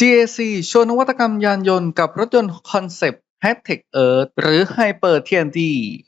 GAC โชว์นวัตกรรมยานยนต์กับรถยนต์คอนเซปต์ h a t e c h Earth หรือ Hyper TNT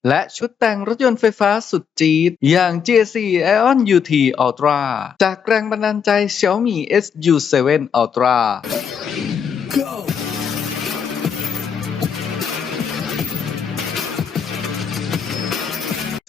และชุดแต่งรถยนต์ไฟฟ้าสุดจี๊ด อย่าง GAC Aeon UT Ultra จากแรงบันดาลใจ Xiaomi SU7 Ultra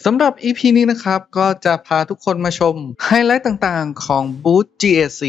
สำหรับ EP นี้นะครับ ก็จะพาทุกคนมาชมไฮไลท์ต่างๆ ของบูธ GAC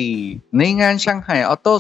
ในงานช่างไห่ออโต้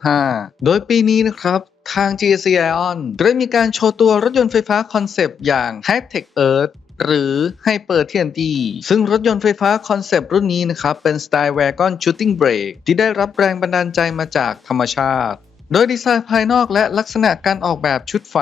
2025 โดยปีนี้นะครับทาง GAC Ion ได้มีการโชว์ตัวรถยนต์ไฟฟ้าคอนเซปต์อย่าง Hightech Earth หรือ Hyper TNT ซึ่งรถยนต์ไฟฟ้าคอนเซปต์รุ่นนี้นะครับ เป็นสไตล์ Wagon Shooting Brake ที่ได้รับแรงบันดาลใจมาจากธรรมชาติ โดยดีไซน์ภายนอกและลักษณะการออกแบบชุดไฟ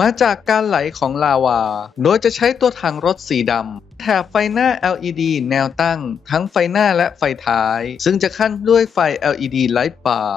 มาจากการไหลของลาวา โดยจะใช้ตัวถังรถสีดำแถบไฟหน้า LED แนวตั้ง ทั้งไฟหน้าและไฟท้าย ซึ่งจะขั้นด้วยไฟ LED Light Bar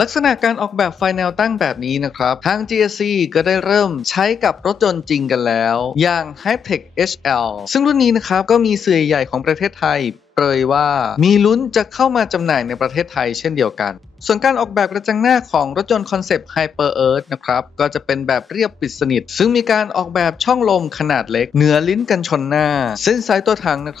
ลักษณะการออกแบบไฟแนวตั้งแบบนี้นะครับ ทาง GSC ก็ได้เริ่มใช้กับรถยนต์จริงกันแล้ว อย่าง Hyptech HL ซึ่งรุ่นนี้นะครับก็มีสื่อใหญ่ของประเทศไทย เปรยว่า มีลุ้นจะเข้ามาจำหน่ายในประเทศไทยเช่นเดียวกัน ส่วนการออกแบบกระจังหน้าของรถยนต์คอนเซปต์ Hyper Earth นะครับ ก็จะเป็นแบบเรียบปิดสนิท ซึ่งมีการออกแบบช่องลมขนาดเล็ก เหนือลิ้นกันชนหน้า เส้นสายตัวถังนะค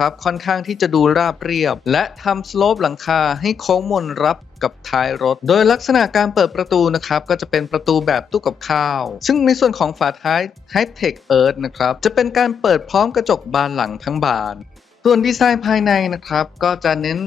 รับ ค่อนข้างที่จะดูราบเรียบ และทำสโลปหลังคาให้โค้งมนรับกับท้ายรถ โดยลักษณะการเปิดประตูนะครับ ก็จะเป็นประตูแบบตู้กับข้าว ซึ่งในส่วนของฝาท้าย Hightech Earth นะครับ จะเป็นการเปิดพร้อมกระจกบานหลังทั้งบาน ส่วนดีไซน์ภายในนะครับ ก็จะเน้น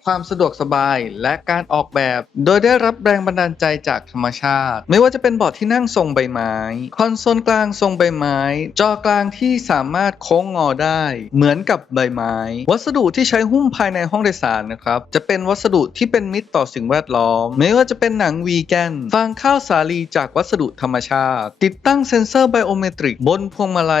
ความสะดวกสบายและการออกแบบ โดยได้รับแรงบันดาลใจจากธรรมชาติ ไม่ว่าจะเป็นเบาะที่นั่งทรงใบไม้ คอนโซลกลางทรงใบไม้ จอกลางที่สามารถโค้งงอได้ เหมือนกับใบไม้ วัสดุที่ใช้หุ้มภายในห้องโดยสารนะครับ จะเป็นวัสดุที่เป็นมิตรต่อสิ่งแวดล้อม ไม่ว่าจะเป็นหนังวีแกนฟางข้าวสาลีจากวัสดุธรรมชาติ ติดตั้งเซ็นเซอร์ไบโอเมตริก บนพวงมาลั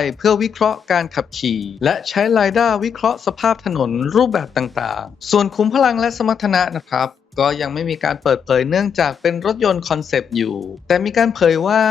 ย เพื่อวิเคราะห์การขับขี่ และใช้ไลด้าวิเคราะห์สภาพถนนรูปแบบต่างๆ ส่วนคุ้มพลังและสมรรถนะนะครับ ก็ยังไม่มีการเปิดเผยเนื่องจากเป็นรถยนต์คอนเซปต์อยู่ แต่มีการเผยว่า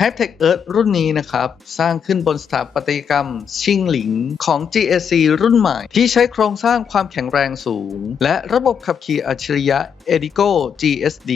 h a p t e c Earth รุ่นนี้นะครับ สร้างขึ้นบนสถาปัตยกรรม ชิงหลิงของ GAC รุ่นใหม่ ที่ใช้โครงสร้างความแข็งแรงสูง และระบบขับขี่อัจฉริยะ Edigo GSD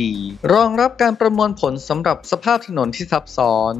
รองรับการประมวลผลสำหรับสภาพถนนที่ซับซ้อน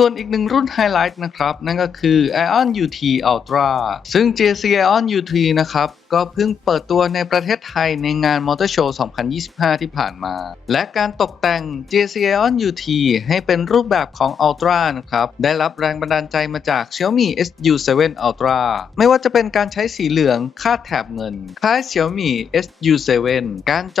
ส่วนอีกหนึ่งรุ่นไฮไลท์นะครับ นั่นก็คือ Ion UT Ultra ซึ่ง JC Ion UT นะครับ ก็เพิ่งเปิดตัวในประเทศไทยในงานมอเตอร์โชว์ 2025 ที่ผ่านมา และการตกแต่ง JC Ion UT ให้เป็นรูปแบบของ Ultra นะครับ ได้รับแรงบันดาลใจมาจาก Xiaomi SU7 Ultra ไม่ว่าจะเป็นการใช้สีเหลืองคาดแถบเงิน คล้าย Xiaomi SU7 การเจ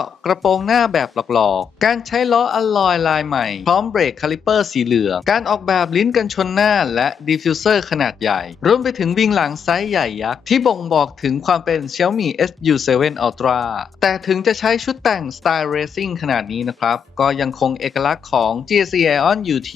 าะกระโปรงหน้าแบบหลอกๆ การใช้ล้ออัลลอยลายใหม่ พร้อมเบรกคาลิเปอร์สีเหลือง การออกแบบลิ้นกันชนหน้าและดิฟฟิวเซอร์ขนาดใหญ่ รวมไปถึงวิงหลังไซส์ใหญ่ยักษ์ที่บ่งบอกถึงความเป็น Xiaomi SU7 Ultra แต่ถึงจะใช้ชุดแต่งสไตล์เรซิ่งขนาดนี้นะครับ ก็ยังคงเอกลักษณ์ของ GSC Ion UT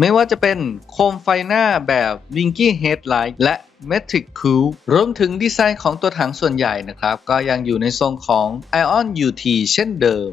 ไม่ว่าจะเป็นโคมไฟหน้าแบบ Winky Headlight และ Metric Coupe รวมถึงดีไซน์ของตัวถังส่วนใหญ่นะครับ ก็ยังอยู่ในทรงของ Ion UT เช่นเดิม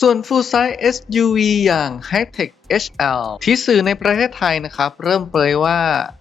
ส่วน Full Size SUV อย่าง Hightech HL ที่สื่อในประเทศไทยนะครับ เริ่มเปรยว่า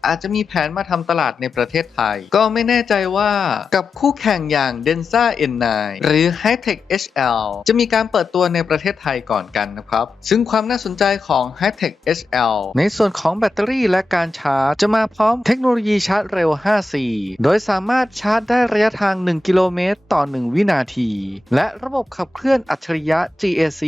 อาจจะมีแผนมาทำตลาดในประเทศไทย ก็ไม่แน่ใจว่ากับคู่แข่งอย่าง Denza N9 หรือ Hightech HL จะมีการเปิดตัวในประเทศไทยก่อนกันนะครับ ซึ่งความน่าสนใจของ Hightech HL ในส่วนของแบตเตอรี่และการชาร์จ จะมาพร้อมเทคโนโลยีชาร์จเร็ว 5C โดยสามารถชาร์จได้ระยะทาง 1 กิโลเมตร ต่อ 1 วินาที และระบบขับเคลื่อนอัจฉริยะ GAC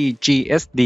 GSD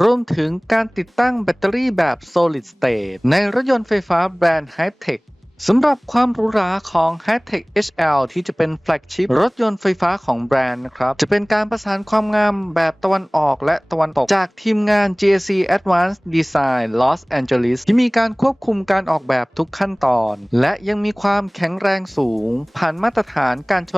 รวมถึงการติดตั้งแบตเตอรี่แบบ solid state ในรถยนต์ไฟฟ้าแบรนด์ h i t e c h สำหรับความหรูหราของ Hightech HL ที่จะเป็นแฟลกชิพรถยนต์ไฟฟ้าของแบรนด์นะครับ จะเป็นการประสานความงามแบบตะวันออกและตะวันตก จากทีมงาน GAC Advanced Design Los Angeles ที่มีการควบคุมการออกแบบทุกขั้นตอน และยังมีความแข็งแรงสูง ผ่านมาตรฐานการช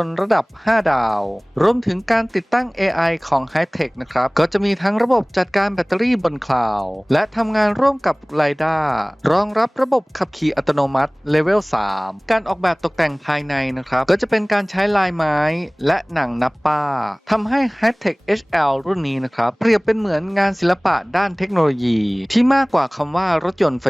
นระดับ 5 ดาว รวมถึงการติดตั้ง AI ของ Hightech นะครับ ก็จะมีทั้งระบบจัดการแบตเตอรี่บนคลาวด์และทำงานร่วมกับ LiDAR รองรับระบบขับขี่อัตโนมัติ Level เวล 3 การออกแบบตกแต่งภายในนะครับ ก็จะเป็นการใช้ลายไม้และหนังนับป้าทำให้ Hightech HL รุ่นนี้นะครับ เปรียบเป็นเหมือนงานศิลปะด้านเทคโนโลยี ที่มากกว่าคำว่ารถยนต์ไฟ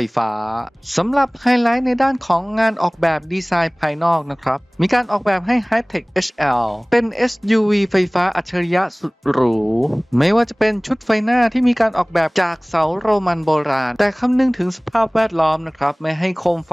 ฟ้าสำหรับไฮไลท์ในด้านของงานออกแบบดีไซน์ภายนอกนะครับ มีการออกแบบให้ Hightech HL เป็น SUV ไฟฟ้าอัจฉริยะสุดหรู ไม่ว่าจะเป็นชุดไฟหน้าที่มีการออกแบบจากเสาโรมันโบราณ แต่คำนึงถึงสภาพแวดล้อมนะครับ ไม่ให้โคมไฟ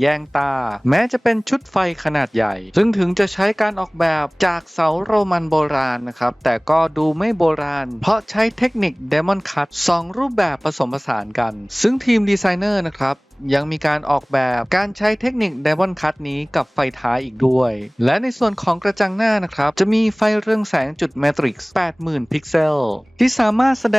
แยงตา แม้จะเป็นชุดไฟขนาดใหญ่ ซึ่งถึงจะใช้การออกแบบจากเสาโรมันโบราณนะครับ แต่ก็ดูไม่โบราณ เพราะใช้เทคนิคเดมอนคัตสองรูปแบบผสมผสานกัน ซึ่งทีมดีไซเนอร์นะครับยังมีการออกแบบการใช้เทคนิค Diamond Cut นี้กับไฟท้ายอีกด้วย และในส่วนของกระจังหน้านะครับ จะมีไฟเรืองแสงจุด Matrix 80,000 พิกเซล ที่สามารถแสด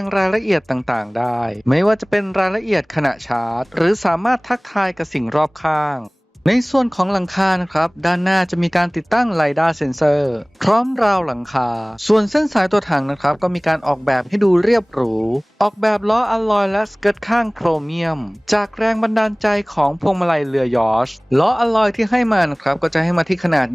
งรายละเอียดต่างๆ ได้ ไม่ว่าจะเป็นรายละเอียดขณะชาร์จ หรือสามารถทักทายกับสิ่งรอบข้าง ในส่วนของหลังคานะครับ ด้านหน้าจะมีการติดตั้งไลด้าเซนเซอร์พร้อมราวหลังคา ส่วนเส้นสายตัวถังนะครับ ก็มีการออกแบบให้ดูเรียบหรู ออกแบบล้ออะลอยและสเกิร์ตข้างโครเมียม จากแรงบันดาลใจของพวงมาลัยเรือยอชล้ออะลอยที่ให้มานะครับก็จะให้มาที่ขนาด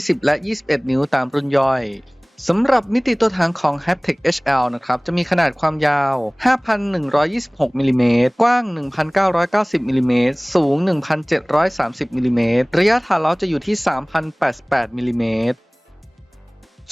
20 และ 21 นิ้วตามรุ่นย่อย สำหรับมิติตัวถังของ h a p t e c HL นะครับ จะมีขนาดความยาว 5,126มิลลิเมตรกว้าง 1,990มิลลิเมตรสูง 1,730มิลลิเมตรระยะฐานล้อจะอยู่ที่ 3,088มิลลิเมตร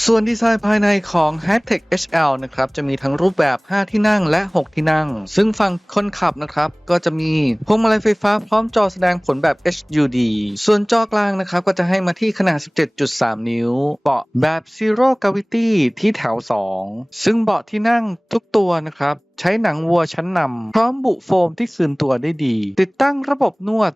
ส่วนดีไซน์ภายในของ h a t e c h HL นะครับจะมีทั้งรูปแบบ 5 ที่นั่งและ 6 ที่นั่ง ซึ่งฝั่งคนขับนะครับก็จะมีพวงมาลัยไฟฟ้าพร้อมจอแสดงผลแบบ HUD ส่วนจอกลางนะครับก็จะให้มาที่ขนาด 17.3 นิ้ว เบาะแบบ Zero Gravity ที่แถว 2 ซึ่งเบาะที่นั่งทุกตัวนะครับใช้หนังวัวชั้นนำพร้อมบุโฟมที่คืนตัวได้ดี ติดตั้งระบบนวด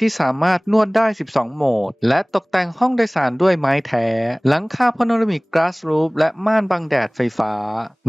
ที่สามารถนวดได้ 12 โหมด และตกแต่งห้องโดยสารด้วยไม้แท้ หลังคาพาโนรามิกก a s s roof และม่านบังแดดไฟฟ้า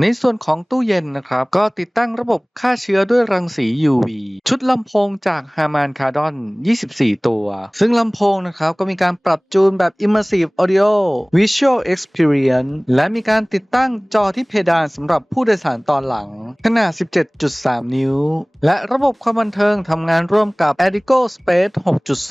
ในส่วนของตู้เย็นนะครับ ก็ติดตั้งระบบฆ่าเชื้อด้วยรังสี UV ชุดลำโพงจาก Harman Kardon 24 ตัว ซึ่งลำโพงนะครับก็มีการปรับจูนแบบ Immersive Audio Visual Experience และมีการติดตั้งจอที่เพดานสำหรับผู้โดยสารตอนหลังขนาด17.3 นิ้ว และระบบความบันเทิงทำงานร่วมกับ Adigo Space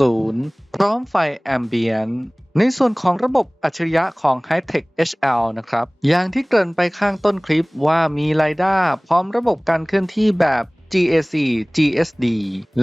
6.0 พร้อมไฟ Ambient ในส่วนของระบบอัจฉริยะของ Hightech HL นะครับ อย่างที่เกริ่นไปข้างต้นคลิปว่ามีไ i ด้าพร้อมระบบการเคลื่อนที่แบบ GAC GSD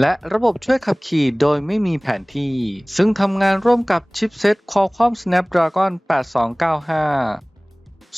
และระบบช่วยขับขี่โดยไม่มีแผนที่ ซึ่งทำงานร่วมกับชิปเซ็ต Qualcomm Snapdragon 8295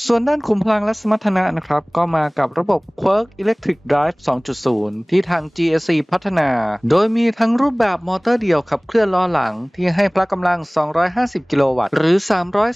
ส่วนด้านขุมพลังและสมรรถนะนะครับ ก็มากับระบบ Quirk Electric Drive 2.0 ที่ทาง GSC พัฒนา โดยมีทั้งรูปแบบมอเตอร์เดี่ยวขับเคลื่อนล้อหลังที่ให้พละกำลัง 250 กิโลวัตต์หรือ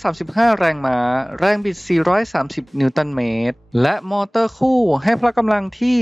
335 แรงม้า แรงบิด 430 นิวตันเมตร และมอเตอร์คู่ให้พละกำลังที่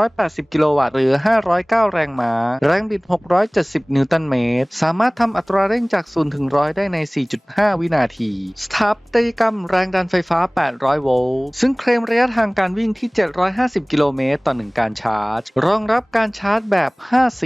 380 กิโลวัตต์หรือ 509 แรงม้า แรงบิด 670 นิวตันเมตร สามารถทำอัตราเร่งจาก 0 ถึง 100 ได้ใน 4.5 วินาที สถาปัตยกรรมแรงดันไฟฟ้า800 โวลต์ ซึ่งเคลมระยะทางการวิ่งที่ 750 กิโลเมตรต่อ 1 การชาร์จ รองรับการชาร์จแบบ 5C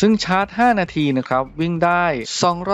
ซึ่งชาร์จ 5 นาทีนะครับ วิ่งได้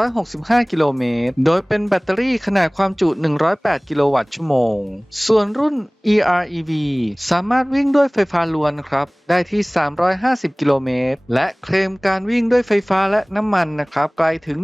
265 กิโลเมตร โดยเป็นแบตเตอรี่ขนาดความจุ 108 กิโลวัตต์ชั่วโมง ส่วนรุ่น EREV สามารถวิ่งด้วยไฟฟ้าล้วนครับ ได้ที่ 350 กิโลเมตร และเคลมการวิ่งด้วยไฟฟ้าและน้ำมันนะครับ ไกลถึง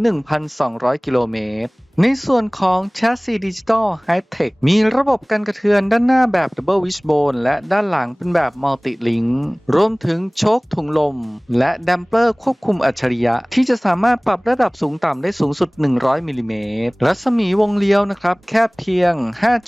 1,200 กิโลเมตร ในส่วนของ Chassis Digital High Tech มีระบบกันกระเทือนด้านหน้าแบบ Double Wishbone และด้านหลังเป็นแบบ Multi Link รวมถึงโชคถุงลม และแดมเปอร์ควบคุมอัจฉริยะ ที่จะสามารถปรับระดับสูงต่ำได้สูงสุด 100มิลลิเมตรรัศมีวงเลี้ยวนะครับ แค่เพียง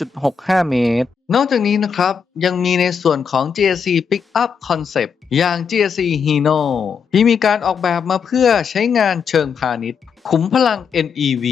5.65 เมตรนอกจากนี้นะครับ ยังมีในส่วนของ GSC Pickup Concept อย่าง GSC Hino ที่มีการออกแบบมาเพื่อใช้งานเชิงพาณิชย์ ขุมพลัง NEV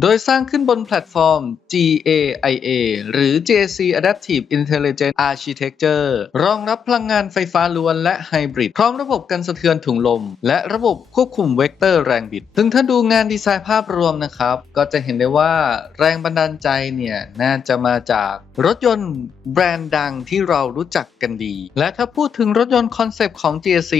โดยสร้างขึ้นบนแพลตฟอร์ม GAIA หรือ JC Adaptive Intelligent Architecture รองรับพลังงานไฟฟ้าล้วนและไฮบริด พร้อมระบบกันสะเทือนถุงลม และระบบควบคุมเวกเตอร์แรงบิด ซึ่งถ้าดูงานดีไซน์ภาพรวมนะครับ ก็จะเห็นได้ว่าแรงบันดาลใจเนี่ยน่าจะมาจากรถยนต์แบรนด์ดังที่เรารู้จักกันดี และถ้าพูดถึงรถยนต์คอนเซปต์ของ GSC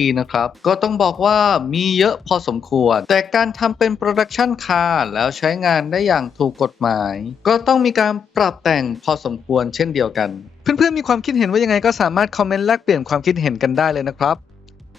นะครับ ก็ต้องบอกว่ามีเยอะพอสมควร แต่การทำเป็น Production Car แล้วใช้งานได้อย่างถูกกฎหมาย ก็ต้องมีการปรับแต่งพอสมควรเช่นเดียวกัน เพื่อนๆมีความคิดเห็นว่ายังไงก็สามารถคอมเมนต์แลกเปลี่ยนความคิดเห็นกันได้เลยนะครับ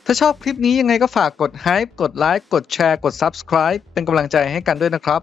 ถ้าชอบคลิปนี้ยังไงก็ฝากกด Hype กดไลค์กดแชร์กด Subscribe เป็นกำลังใจให้กันด้วยนะครับ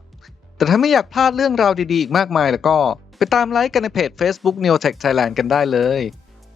แต่ถ้าไม่อยากพลาดเรื่องราวดีๆ อีกมากมายแล้วก็ ไปตามไลค์กันในเพจ Facebook Neotech Thailand กันได้เลย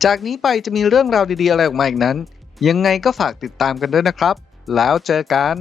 จากนี้ไปจะมีเรื่องราวดีๆอะไรออกมาอีกนั้น ยังไงก็ฝากติดตามกันด้วยนะครับ แล้วเจอกัน